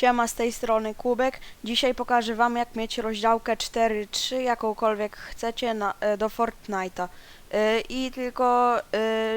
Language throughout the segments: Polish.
Siema, z tej strony Kubek. Dzisiaj pokażę wam jak mieć rozdziałkę 4.3, jakąkolwiek chcecie na, e, do Fortnite'a. E, I tylko, e,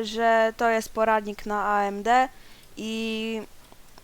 że to jest poradnik na AMD i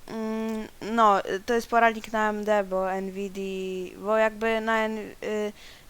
mm, no, to jest poradnik na AMD, bo NVIDIA, bo jakby na N,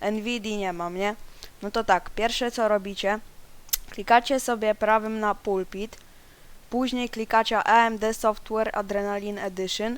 e, NVIDIA nie mam, nie? No to tak, pierwsze co robicie, klikacie sobie prawym na pulpit, później klikacie AMD Software Adrenaline Edition,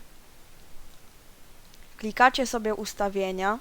klikacie sobie ustawienia,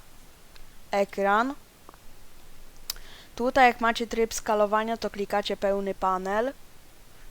ekran. Tutaj jak macie tryb skalowania, to klikacie pełny panel.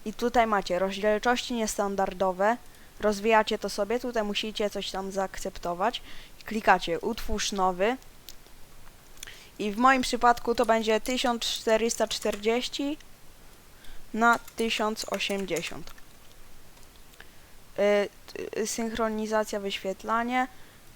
I tutaj macie rozdzielczości niestandardowe. Rozwijacie to sobie, tutaj musicie coś tam zaakceptować. Klikacie utwórz nowy. I w moim przypadku to będzie 1440 na 1080. Y, synchronizacja, wyświetlanie.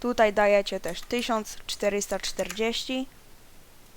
Tutaj dajecie też 1440.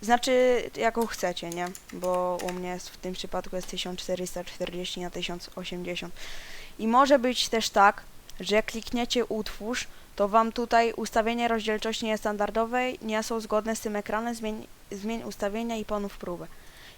Znaczy, jaką chcecie, nie? Bo u mnie jest, w tym przypadku jest 1440 na 1080. I może być też tak, że jak klikniecie utwórz, to wam tutaj ustawienia rozdzielczości niestandardowej nie są zgodne z tym ekranem, zmień, zmień ustawienia i ponów próbę.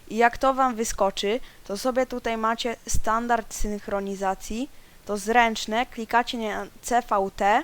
I jak to wam wyskoczy, to sobie tutaj macie standard synchronizacji, to zręczne, klikacie na CVT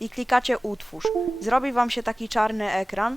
i klikacie utwórz. Zrobi wam się taki czarny ekran.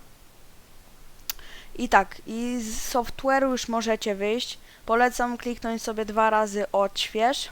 I tak, i z software'u już możecie wyjść. Polecam kliknąć sobie dwa razy odśwież.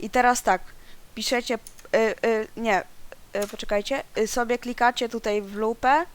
I teraz tak, piszecie, y, y, nie, y, poczekajcie, y, sobie klikacie tutaj w lupę,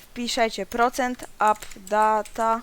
wpiszecie procent up data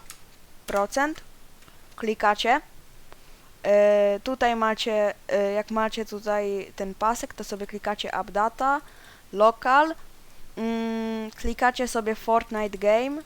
procent, klikacie. Y, tutaj macie, y, jak macie tutaj ten pasek, to sobie klikacie up data, local, mm, klikacie sobie Fortnite game,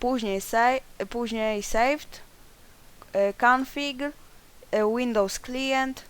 później, sa- później saved, y, config, Windows client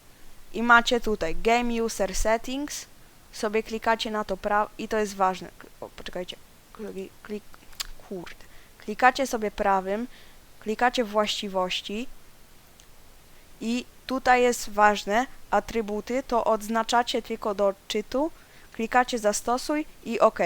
i macie tutaj game user settings, sobie klikacie na to pra i to jest ważne. O, poczekajcie. Klik, klik, kurde. Klikacie sobie prawym, klikacie właściwości i tutaj jest ważne, atrybuty to odznaczacie tylko do odczytu, klikacie zastosuj i OK.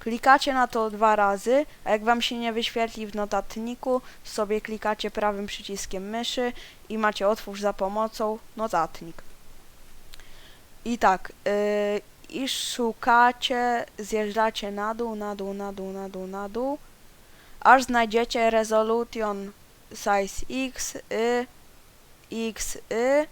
Klikacie na to dwa razy, a jak wam się nie wyświetli w notatniku, sobie klikacie prawym przyciskiem myszy i macie otwórz za pomocą notatnik. I tak, yy, i szukacie, zjeżdżacie na dół, na dół, na dół, na dół, na dół, aż znajdziecie resolution size x, y, x, y,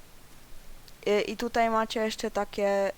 y, i tutaj macie jeszcze takie,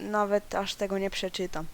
nawet aż tego nie przeczytam.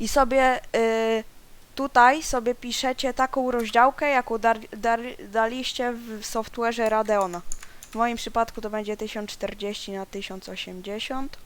I sobie y, tutaj sobie piszecie taką rozdziałkę, jaką dar, dar, daliście w software'ze Radeona. W moim przypadku to będzie 1040 na 1080.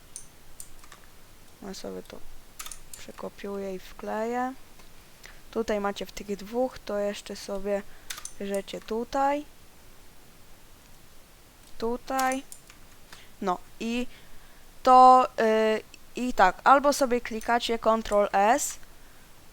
Ja sobie to przekopiuję i wkleję. Tutaj macie w tych dwóch, to jeszcze sobie bierzecie tutaj. Tutaj. No i to y, i tak, albo sobie klikacie Ctrl S,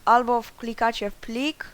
albo klikacie w plik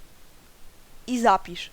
i zapisz.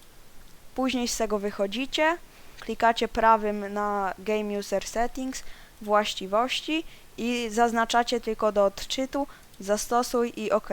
Później z tego wychodzicie, klikacie prawym na Game User Settings, właściwości i zaznaczacie tylko do odczytu, zastosuj i OK.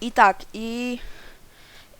I tak, i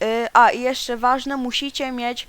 y, a i jeszcze ważne, musicie mieć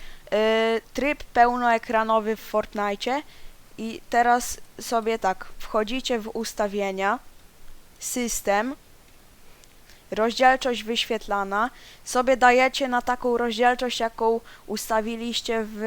tryb pełnoekranowy w Fortnite i teraz sobie tak, wchodzicie w ustawienia, system, rozdzielczość wyświetlana, sobie dajecie na taką rozdzielczość, jaką ustawiliście w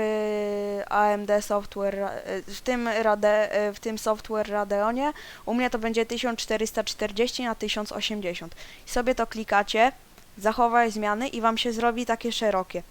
AMD Software, e, w tym, Rade, w tym Software Radeonie. U mnie to będzie 1440 na 1080. I sobie to klikacie, zachowaj zmiany i wam się zrobi takie szerokie.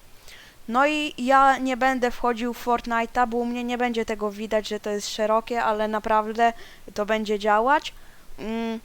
No i ja nie będę wchodził w Fortnite'a, bo u mnie nie będzie tego widać, że to jest szerokie, ale naprawdę to będzie działać. Mm.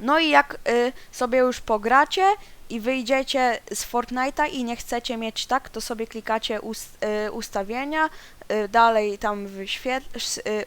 No i jak y, sobie już pogracie i wyjdziecie z Fortnite'a i nie chcecie mieć tak, to sobie klikacie y, ustawienia, y, dalej tam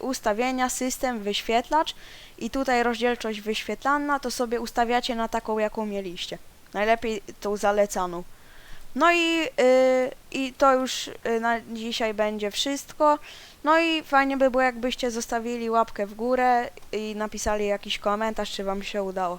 ustawienia, system, wyświetlacz i tutaj rozdzielczość wyświetlana, to sobie ustawiacie na taką, jaką mieliście. Najlepiej tą zalecaną. No i, y, i to już y, na dzisiaj będzie wszystko. No i fajnie by było, jakbyście zostawili łapkę w górę i napisali jakiś komentarz, czy wam się udało.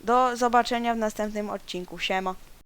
Do zobaczenia w następnym odcinku. Siema.